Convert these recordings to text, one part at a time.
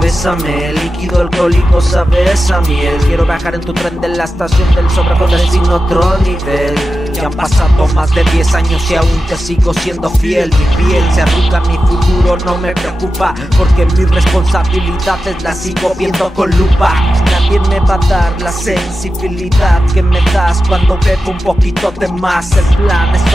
bésame Líquido alcohólico, sabes a miel. Quiero viajar en tu tren de la estación del sobre con destino otro nivel Ya han pasado más de 10 años y aún te sigo siendo fiel. Mi piel se arruga, mi futuro no me preocupa Porque mis responsabilidades las sigo viendo con lupa. Nadie me va a dar la sensibilidad que me das cuando bebo un poquito de más. El plan es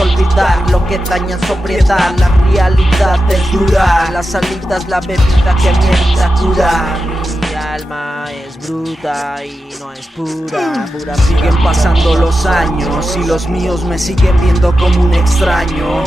olvidar lo que daña en sobriedad. La realidad es dura, la salida es la bebida que me cura Mi alma es bruta y no es pura, pura Siguen pasando los años y los míos me siguen viendo como un extraño.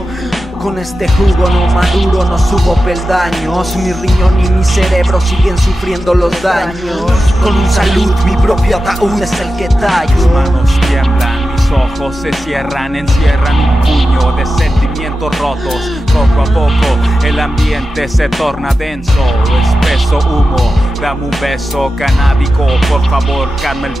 Con este jugo no maduro no subo peldaños. Mi riñón y mi cerebro siguen sufriendo los daños. Con un salud mi propio ataúd es el que tallo. Mis manos tiemblan, mis ojos se cierran Encierran un puño de sentimientos rotos. Poco a poco el ambiente se torna denso Espeso humo, dame un beso canábico Por favor calma el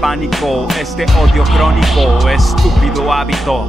pánico Este odio crónico, estúpido hábito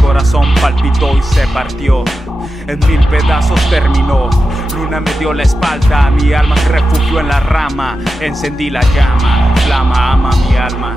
corazón palpitó y se partió. En mil pedazos terminó. Luna me dio la espalda, mi alma se refugió en la rama. Encendí la llama, flama ama mi alma.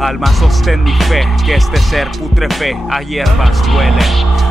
Alma sostén mi fe, que este ser putrefe a hierbas huele.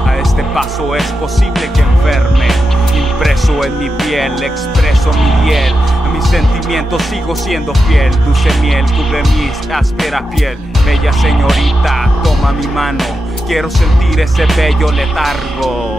A este paso es posible que enferme. Impreso en mi piel, expreso mi hiel. Mis sentimientos sigo siendo fiel. Dulce miel cubre mi áspera piel. Bella señorita, toma mi mano quiero sentir ese bello letargo.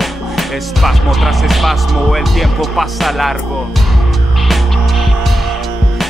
Espasmo tras espasmo, el tiempo pasa largo.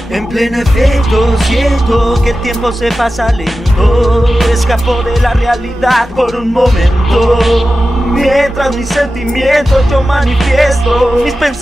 En pleno efecto siento que el tiempo se pasa lento Escapo de la realidad por un momento Mientras mis sentimientos yo manifiesto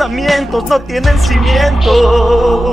no tienen cimiento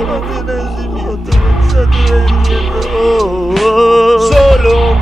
No tienen cimiento, no tienen Solo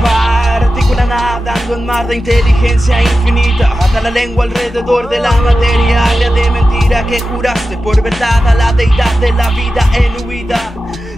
nadando en mar de inteligencia infinita. Ata la lengua alrededor de la materia, de mentira que juraste por verdad a la deidad de la vida en huida.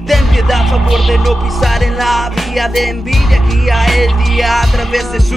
Ten piedad, favor de no pisar en la vía de envidia, guía el día a través de su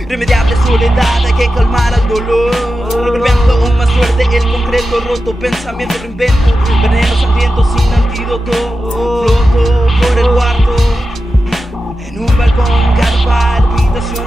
irremediable soledad. Hay que calmar al dolor, el concreto roto, pensamiento reinvento, veneno sangriento sin antídoto, floto por el cuarto. En un balcón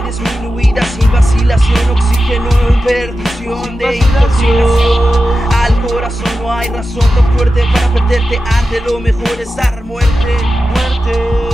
disminuida sin vacilación, oxígeno en perdición de intoxicación. Al corazón no hay razón tan fuerte para perderte. Ante lo mejor es dar muerte, muerte.